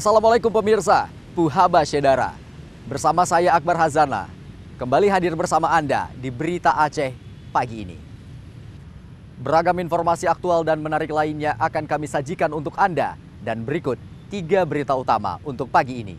Assalamualaikum pemirsa, Puhaba Syedara. Bersama saya Akbar Hazana, kembali hadir bersama Anda di Berita Aceh pagi ini. Beragam informasi aktual dan menarik lainnya akan kami sajikan untuk Anda dan berikut tiga berita utama untuk pagi ini.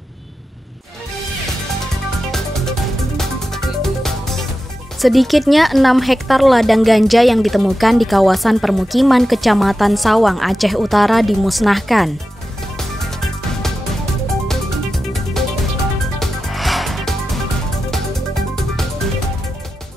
Sedikitnya 6 hektar ladang ganja yang ditemukan di kawasan permukiman Kecamatan Sawang, Aceh Utara dimusnahkan.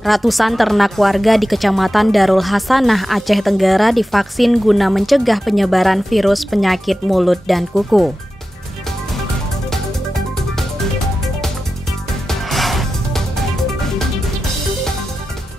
Ratusan ternak warga di Kecamatan Darul Hasanah, Aceh Tenggara divaksin guna mencegah penyebaran virus penyakit mulut dan kuku.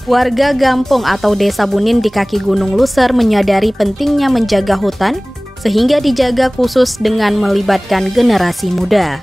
Warga Gampung atau Desa Bunin di kaki Gunung Luser menyadari pentingnya menjaga hutan sehingga dijaga khusus dengan melibatkan generasi muda.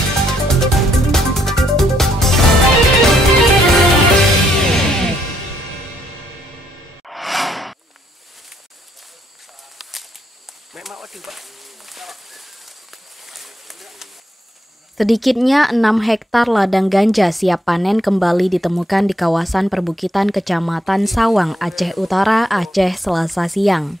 Sedikitnya 6 hektar ladang ganja siap panen kembali ditemukan di kawasan perbukitan Kecamatan Sawang, Aceh Utara, Aceh, Selasa siang.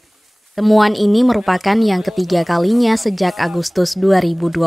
Temuan ini merupakan yang ketiga kalinya sejak Agustus 2021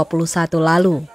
lalu.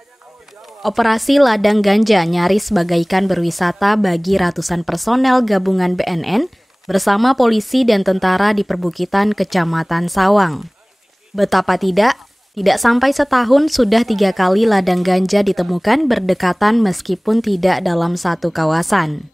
Operasi ladang ganja nyaris bagaikan berwisata bagi ratusan personel gabungan BNN bersama polisi dan tentara di perbukitan Kecamatan Sawang. Betapa tidak, tidak sampai setahun sudah tiga kali ladang ganja ditemukan berdekatan meskipun tidak dalam satu kawasan.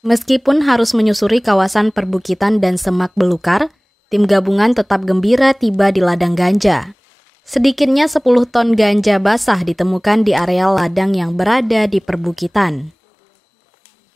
Meskipun harus menyusuri kawasan perbukitan dan semak belukar, tim gabungan tetap gembira tiba di ladang ganja. Sedikitnya 10 ton ganja basah ditemukan di area ladang yang berada di perbukitan.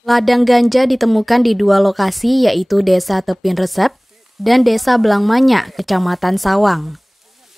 Ladang ganja ditemukan di dua lokasi yaitu Desa Tepin Resep dan Desa Belangmanya, Kecamatan Sawang.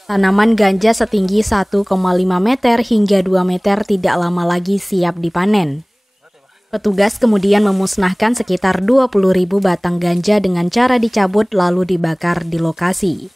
Tanaman ganja setinggi 1,5 meter hingga 2 meter tidak lama lagi siap dipanen. Petugas kemudian memusnahkan sekitar 20 ribu batang ganja dengan cara dicabut lalu dibakar di lokasi.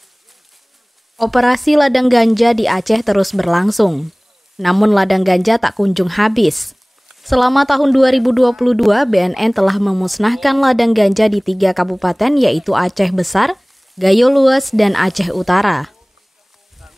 Operasi ladang ganja di Aceh terus berlangsung. Namun ladang ganja tak kunjung habis. Selama tahun 2022, BNN telah memusnahkan ladang ganja di tiga kabupaten yaitu Aceh Besar, Gayo Luas, dan Aceh Utara.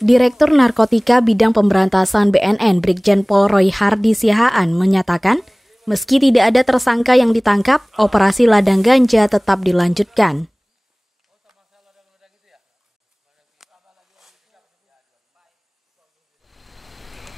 Direktur Narkotika Bidang Pemberantasan BNN Brigjen Pol Roy Hardi Sihaan menyatakan, meski tidak ada tersangka yang ditangkap, operasi ladang ganja tetap dilanjutkan.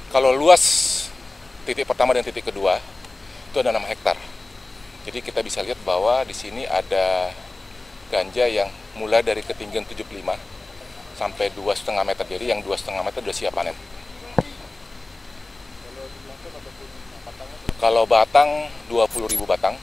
Kalau luas titik pertama dan titik kedua itu ada 6 hektar. Jadi kita bisa lihat bahwa di sini ada ganja yang mulai dari ketinggian 75 sampai dua setengah meter. Jadi yang dua setengah meter sudah siap panen. Kalau batang 20 ribu batang.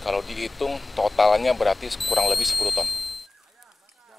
Kalau dihitung totalnya berarti kurang lebih 10 ton.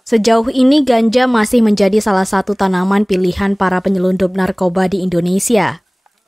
Sejauh ini ganja masih menjadi salah satu tanaman pilihan para penyelundup narkoba di Indonesia.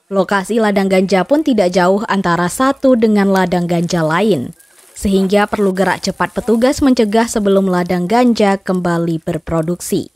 Lokasi ladang ganja pun tidak jauh antara satu dengan ladang ganja lain sehingga perlu gerak cepat petugas mencegah sebelum ladang ganja kembali berproduksi.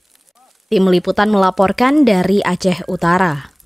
Tim liputan melaporkan dari Aceh Utara.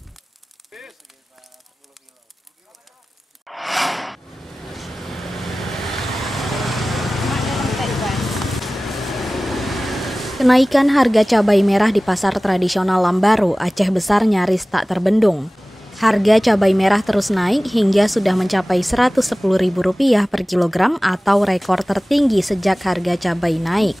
Kenaikan harga cabai merah di pasar tradisional Lambaru, Aceh Besar nyaris tak terbendung. Harga cabai merah terus naik hingga sudah mencapai Rp110.000 per kilogram atau rekor tertinggi sejak harga cabai naik.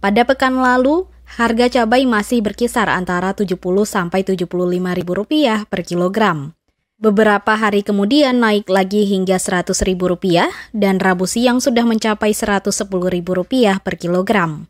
Pada pekan lalu, harga cabai masih berkisar antara Rp70 sampai Rp75.000 per kilogram. Beberapa hari kemudian naik lagi hingga Rp100.000 dan Rabu siang sudah mencapai Rp110.000 per kilogram.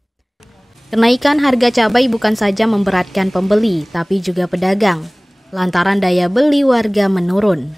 Kenaikan harga cabai bukan saja memberatkan pembeli, tapi juga pedagang lantaran daya beli warga menurun.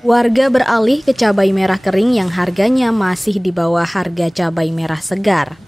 Warga beralih ke cabai merah kering yang harganya masih di bawah harga cabai merah segar.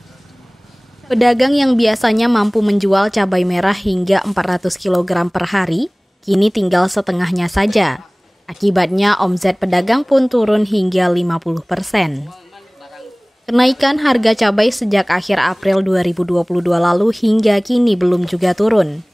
Pedagang yang biasanya mampu menjual cabai merah hingga 400 kg per hari, kini tinggal setengahnya saja. Akibatnya omset pedagang pun turun hingga 50 persen. Kenaikan harga cabai sejak akhir April 2022 lalu hingga kini belum juga turun.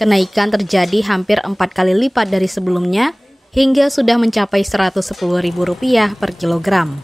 Kenaikan terjadi hampir empat kali lipat dari sebelumnya hingga sudah mencapai Rp110.000 per kilogram.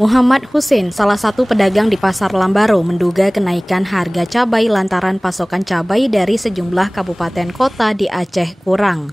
Muhammad Hussein, salah satu pedagang di Pasar Lambaro, menduga kenaikan harga cabai lantaran pasokan cabai dari sejumlah kabupaten kota di Aceh kurang.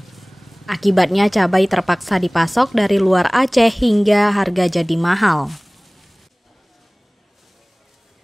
Akibatnya cabai terpaksa dipasok dari luar Aceh hingga harga jadi mahal.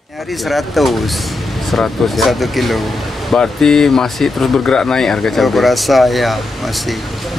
Hari 100, 100 ya. 1 kilo. Berarti masih terus bergerak naik harga cabai. berasa ya masih.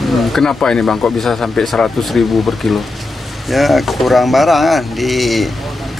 Hmm, kenapa ini Bang kok bisa sampai 100 ribu per kilo? Ya kurang barang kan di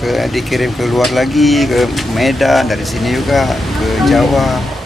ke dikirim ke luar lagi ke Medan dari sini juga ke Jawa.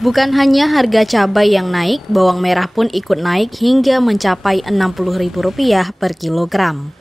Bukan hanya harga cabai yang naik, bawang merah pun ikut naik hingga mencapai Rp60.000 per kilogram.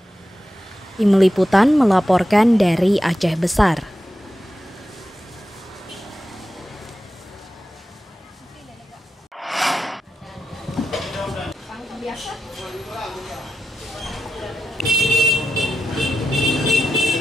Tim Liputan melaporkan dari Aceh Besar.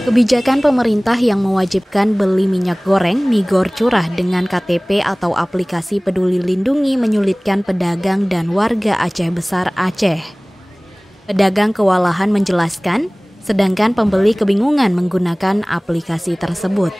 Kebijakan pemerintah yang mewajibkan beli minyak goreng Migor curah dengan KTP atau aplikasi peduli lindungi menyulitkan pedagang dan warga Aceh Besar Aceh. Pedagang kewalahan menjelaskan, sedangkan pembeli kebingungan menggunakan aplikasi tersebut.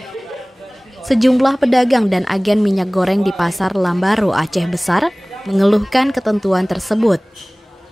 Sejumlah pedagang dan agen minyak goreng di Pasar Lambaro Aceh Besar mengeluhkan ketentuan tersebut.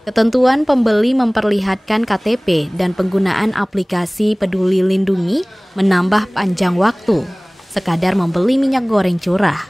Ketentuan pembeli memperlihatkan KTP dan penggunaan aplikasi Peduli Lindungi menambah panjang waktu, sekadar membeli minyak goreng curah.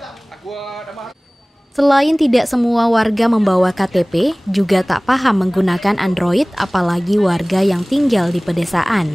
Selain tidak semua warga membawa KTP, juga tak paham menggunakan Android apalagi warga yang tinggal di pedesaan.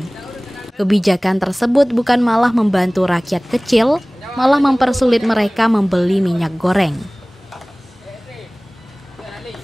Kebijakan tersebut bukan malah membantu rakyat kecil, malah mempersulit mereka membeli minyak goreng.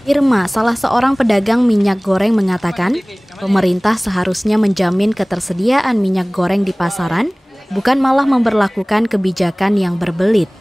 Irma, salah seorang pedagang minyak goreng mengatakan, pemerintah seharusnya menjamin ketersediaan minyak goreng di pasaran, bukan malah memperlakukan kebijakan yang berbelit.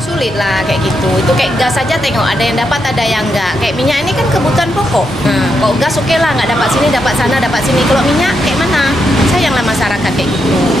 sulit lah kayak gitu. Itu kayak gas saja tengok ada yang dapat ada yang enggak. Kayak minyak ini kan kebutuhan pokok. Nah, kalau gas oke lah nggak dapat sini dapat sana dapat sini. Kalau minyak kayak mana? Sayanglah masyarakat kayak gitu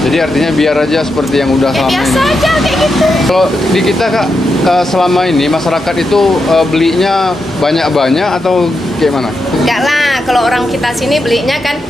Jadi artinya biar aja seperti yang udah selama biasa ini. aja kayak gitu Kalau di kita Kak selama ini masyarakat itu eh, belinya banyak-banyak atau kayak mana? enggak lah kalau orang kita sini belinya kan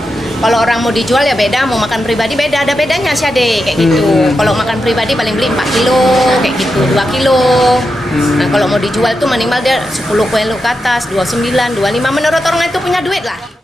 kalau orang mau dijual ya beda, mau makan pribadi beda, ada bedanya sih adek kayak gitu. Kalau makan pribadi paling beli 4 kilo, kayak gitu, 2 kilo. Nah kalau mau dijual tuh minimal dia 10 kilo ke atas, 29, 25, menurut orang itu punya duit lah.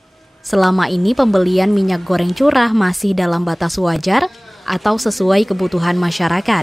Selama ini pembelian minyak goreng curah masih dalam batas wajar atau sesuai kebutuhan masyarakat,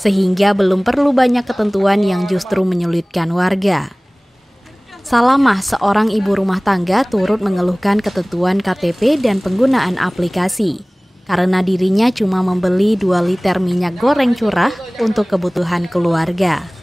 sehingga belum perlu banyak ketentuan yang justru menyulitkan warga. Salamah, seorang ibu rumah tangga turut mengeluhkan ketentuan KTP dan penggunaan aplikasi. Karena dirinya cuma membeli 2 liter minyak goreng curah untuk kebutuhan keluarga.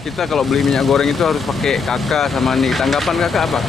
Kita kalau beli minyak goreng itu harus pakai kakak sama nik. Tanggapan kakak apa?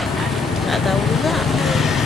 Tak tahu juga.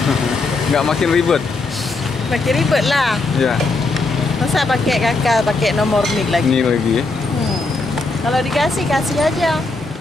Nggak makin ribet? Makin ribet lah. Ya, Masa pakai kakak, pakai nomor nik lagi. ini lagi ya. Hmm. Kalau dikasih, kasih aja.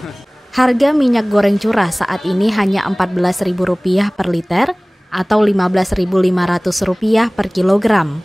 Harga minyak goreng curah saat ini hanya Rp14.000 per liter atau Rp15.500 per kilogram.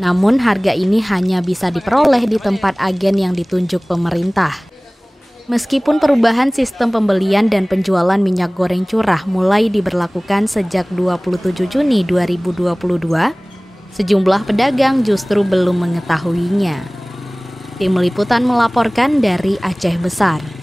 Namun harga ini hanya bisa diperoleh di tempat agen yang ditunjuk pemerintah. Meskipun perubahan sistem pembelian dan penjualan minyak goreng curah mulai diberlakukan sejak 27 Juni 2022, sejumlah pedagang justru belum mengetahuinya. Tim Liputan melaporkan dari Aceh Besar.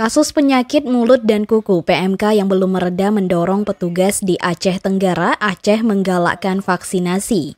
Kasus penyakit mulut dan kuku PMK yang belum mereda mendorong petugas di Aceh Tenggara, Aceh menggalakkan vaksinasi.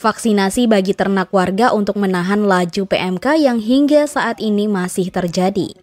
Vaksinasi bagi ternak warga untuk menahan laju PMK yang hingga saat ini masih terjadi.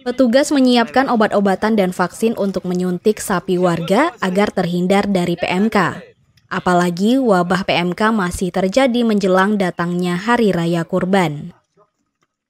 Petugas menyiapkan obat-obatan dan vaksin untuk menyuntik sapi warga agar terhindar dari PMK. Apalagi wabah PMK masih terjadi menjelang datangnya Hari Raya Kurban.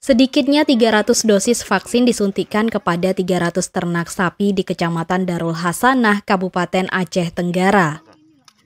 Sedikitnya 300 dosis vaksin disuntikan kepada 300 ternak sapi di Kecamatan Darul Hasanah, Kabupaten Aceh Tenggara.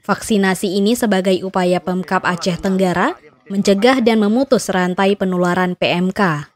Vaksinasi ini sebagai upaya Pemkap Aceh Tenggara mencegah dan memutus rantai penularan PMK.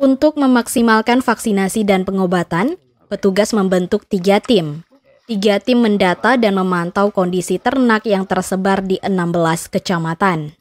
Untuk memaksimalkan vaksinasi dan pengobatan, petugas membentuk tiga tim. Tiga tim mendata dan memantau kondisi ternak yang tersebar di 16 kecamatan.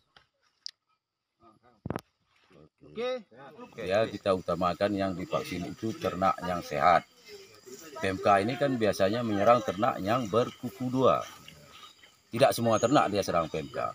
Ya, kita utamakan yang divaksin itu ternak yang sehat. PMK ini kan biasanya menyerang ternak yang berkuku dua. Tidak semua ternak dia serang PMK.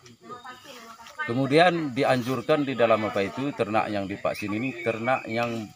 Kemudian dianjurkan di dalam apa itu ternak yang divaksin ini ternak yang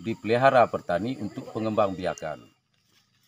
dipelihara petani untuk pengembang biakan.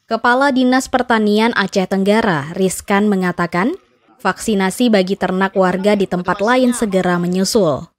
Kepala Dinas Pertanian Aceh Tenggara, Rizkan mengatakan, vaksinasi bagi ternak warga di tempat lain segera menyusul.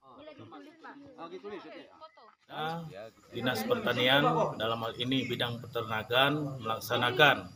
Dinas Pertanian dalam hal ini bidang peternakan melaksanakan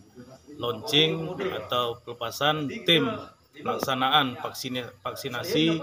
launching atau pelepasan tim pelaksanaan vaksinasi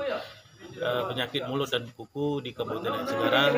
uh, penyakit mulut dan kuku di Kabupaten Segara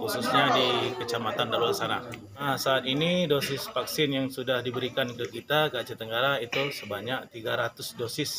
khususnya di Kecamatan Darul Sana. Nah, saat ini dosis vaksin yang sudah diberikan ke kita ke Aceh Tenggara itu sebanyak 300 dosis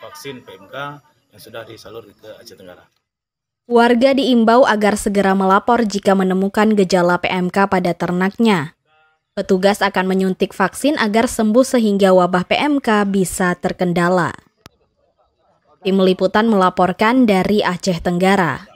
vaksin PMK yang sudah disalur ke Aceh Tenggara. Warga diimbau agar segera melapor jika menemukan gejala PMK pada ternaknya. Petugas akan menyuntik vaksin agar sembuh sehingga wabah PMK bisa terkendala. Tim liputan melaporkan dari Aceh Tenggara.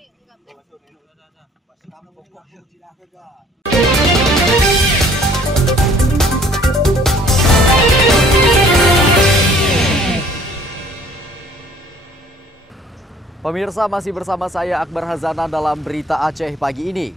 Pemirsa masih bersama saya Akbar Hazana dalam berita Aceh pagi ini.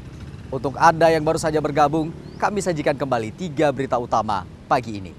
Untuk Anda yang baru saja bergabung, kami sajikan kembali tiga berita utama pagi ini.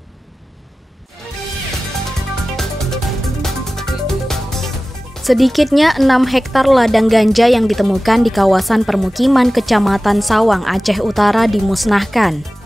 Sedikitnya 6 hektar ladang ganja yang ditemukan di kawasan permukiman Kecamatan Sawang, Aceh Utara dimusnahkan.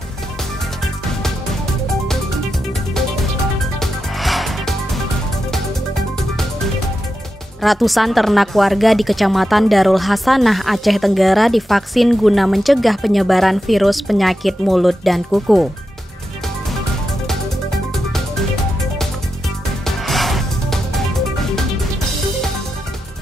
Ratusan ternak warga di Kecamatan Darul Hasanah, Aceh Tenggara divaksin guna mencegah penyebaran virus penyakit mulut dan kuku.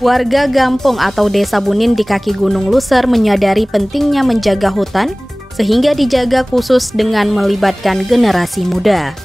Warga Gampung atau Desa Bunin di kaki Gunung Luser menyadari pentingnya menjaga hutan sehingga dijaga khusus dengan melibatkan generasi muda.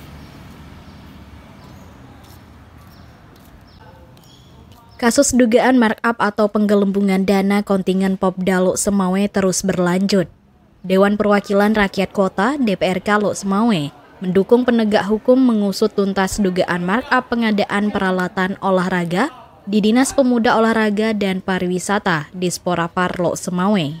Kasus dugaan markup atau penggelembungan dana kontingen Popda Luk Semawe terus berlanjut. Dewan Perwakilan Rakyat Kota DPRK Luk Semawe mendukung penegak hukum mengusut tuntas dugaan markup pengadaan peralatan olahraga di Dinas Pemuda Olahraga dan Pariwisata di Sporapar Lok Semawe.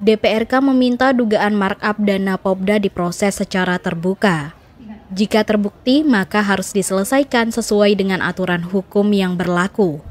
DPRK meminta dugaan markup dana Popda diproses secara terbuka. Jika terbukti, maka harus diselesaikan sesuai dengan aturan hukum yang berlaku.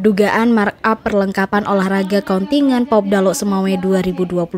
Dugaan markup perlengkapan olahraga kontingen Popdalo Semawe 2022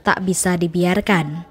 tak bisa dibiarkan.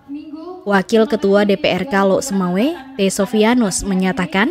Wakil Ketua DPRK Lok Semawe, T. Sofianus, menyatakan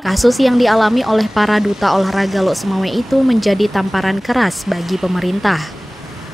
kasus yang dialami oleh para duta olahraga Lok Semawe itu menjadi tamparan keras bagi pemerintah.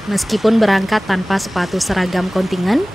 Meskipun berangkat tanpa sepatu seragam kontingen,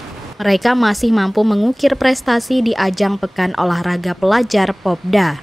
mereka masih mampu mengukir prestasi di ajang Pekan Olahraga Pelajar Popda.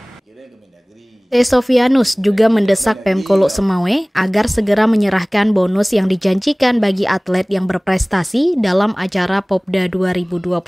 T. Sofianus juga mendesak Pemkolo Semawe agar segera menyerahkan bonus yang dijanjikan bagi atlet yang berprestasi dalam acara Popda 2022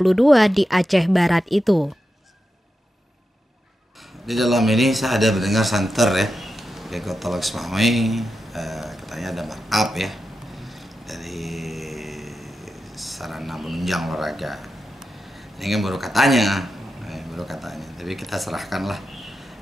di Aceh Barat itu. Di dalam ini saya ada mendengar santer ya, di Kota Semawe, eh, katanya ada markup ya, dari sarana menunjang olahraga. Ini kan baru katanya. Eh, baru katanya. Tapi kita serahkanlah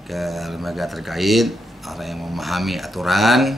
ke lembaga terkait orang yang memahami aturan.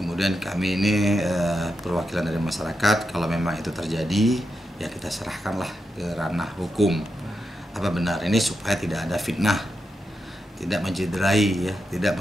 Kemudian kami ini eh, perwakilan dari masyarakat kalau memang itu terjadi ya kita serahkanlah ke ranah hukum. Apa benar? Ini supaya tidak ada fitnah. Tidak mencederai ya. Tidak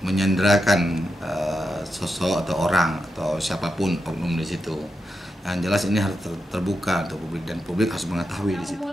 menyandrakan uh, sosok atau orang atau siapa pun oknum di situ. Yang jelas ini harus ter terbuka untuk publik dan publik harus mengetahui di situ.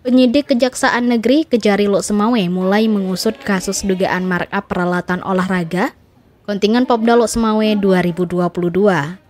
Penyidik Kejaksaan Negeri Kejari Lok Semawe mulai mengusut kasus dugaan markup peralatan olahraga kontingen Popda Lok Semawe 2022.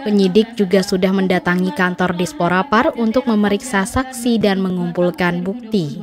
Penyidik juga sudah mendatangi kantor Disporapar untuk memeriksa saksi dan mengumpulkan bukti.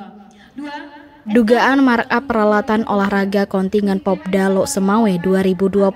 Dugaan markup peralatan olahraga kontingen Popda Lok Semawe 2022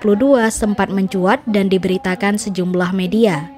sempat mencuat dan diberitakan sejumlah media.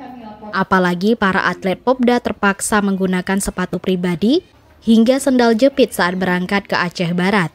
Apalagi para atlet Popda terpaksa menggunakan sepatu pribadi hingga sendal jepit saat berangkat ke Aceh Barat.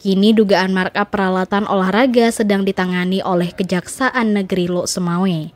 Kini dugaan markup peralatan olahraga sedang ditangani oleh Kejaksaan Negeri Lok Semawe.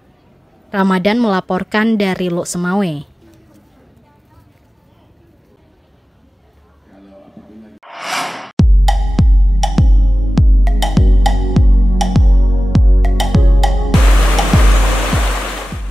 Ramadan melaporkan dari Lok Semawe.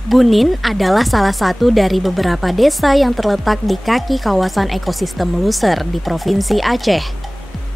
Bunin adalah salah satu dari beberapa desa yang terletak di kaki kawasan ekosistem Luser di Provinsi Aceh.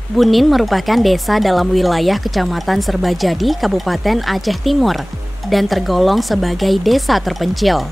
Bunin merupakan desa dalam wilayah Kecamatan Serbajadi, Kabupaten Aceh Timur, dan tergolong sebagai desa terpencil.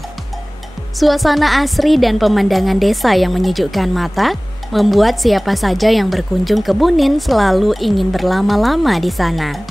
Suasana asri dan pemandangan desa yang menyejukkan mata membuat siapa saja yang berkunjung ke Bunin selalu ingin berlama-lama di sana.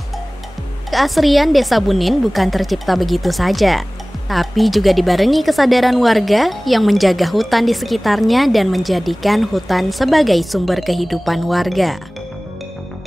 Keasrian desa Bunin bukan tercipta begitu saja, tapi juga dibarengi kesadaran warga yang menjaga hutan di sekitarnya dan menjadikan hutan sebagai sumber kehidupan warga.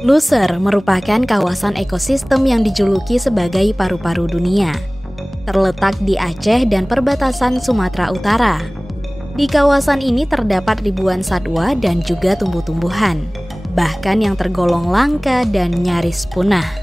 Luser merupakan kawasan ekosistem yang dijuluki sebagai paru-paru dunia. Terletak di Aceh dan perbatasan Sumatera Utara. Di kawasan ini terdapat ribuan satwa dan juga tumbuh-tumbuhan, bahkan yang tergolong langka dan nyaris punah.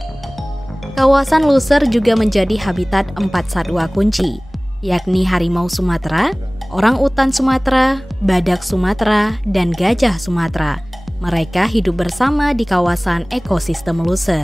Kawasan Luser juga menjadi habitat empat satwa kunci, yakni harimau Sumatera, orang utan Sumatera, badak Sumatera, dan gajah Sumatera. Mereka hidup bersama di kawasan ekosistem Luser.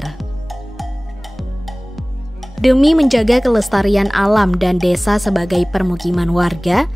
Demi menjaga kelestarian alam dan desa sebagai permukiman warga,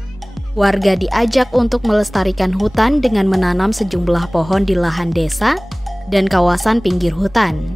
warga diajak untuk melestarikan hutan dengan menanam sejumlah pohon di lahan desa dan kawasan pinggir hutan.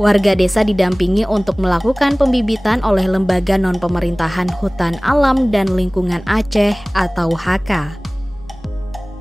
Warga desa didampingi untuk melakukan pembibitan oleh Lembaga Non-Pemerintahan Hutan Alam dan Lingkungan Aceh atau HK.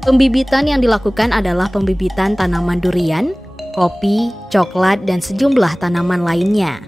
Pembibitan yang dilakukan adalah pembibitan tanaman durian, kopi, coklat, dan sejumlah tanaman lainnya.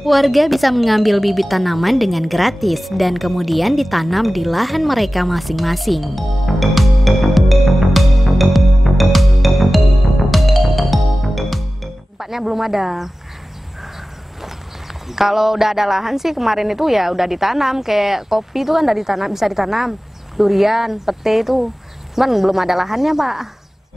Warga bisa mengambil bibit tanaman dengan gratis dan kemudian ditanam di lahan mereka masing-masing. Tempatnya belum ada. Kalau udah ada lahan sih kemarin itu ya udah ditanam kayak kopi itu kan udah ditanam bisa ditanam durian, pete itu. Cuman belum ada lahannya, Pak.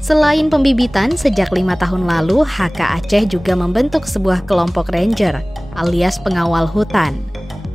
Selain pembibitan, sejak lima tahun lalu, HK Aceh juga membentuk sebuah kelompok ranger alias pengawal hutan.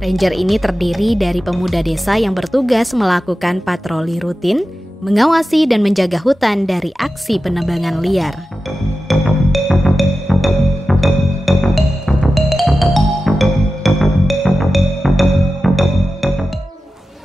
Ranger ini terdiri dari pemuda desa yang bertugas melakukan patroli rutin, mengawasi dan menjaga hutan dari aksi penebangan liar.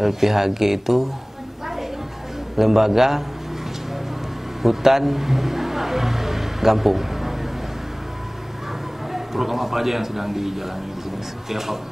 LPHG itu lembaga hutan Gampung. Program apa aja yang sedang dijalani di sini? Setiap apa?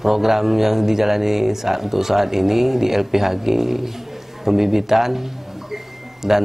Program yang dijalani saat untuk saat ini di LPHG pembibitan dan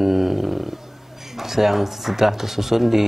yang setelah tersusun di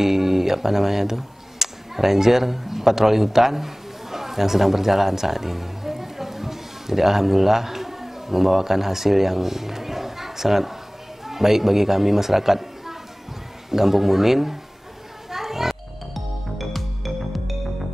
apa namanya itu ranger patroli hutan yang sedang berjalan saat ini. Jadi alhamdulillah membawakan hasil yang sangat baik bagi kami masyarakat Gampung Munin.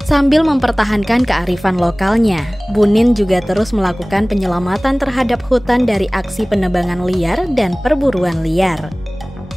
Sambil mempertahankan kearifan lokalnya, Bunin juga terus melakukan penyelamatan terhadap hutan dari aksi penebangan liar dan perburuan liar.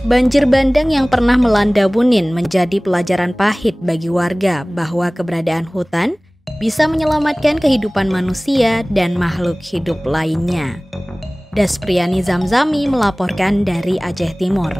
Banjir bandang yang pernah melanda Bunin menjadi pelajaran pahit bagi warga bahwa keberadaan hutan bisa menyelamatkan kehidupan manusia dan makhluk hidup lainnya. Daspriani Zamzami melaporkan dari Aceh Timur.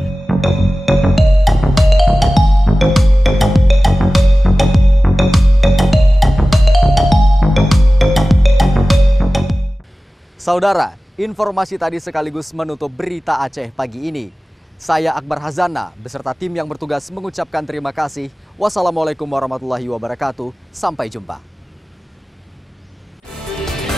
Saudara, informasi tadi sekaligus menutup berita Aceh pagi ini. Saya Akbar Hazana beserta tim yang bertugas mengucapkan terima kasih. Wassalamualaikum warahmatullahi wabarakatuh. Sampai jumpa.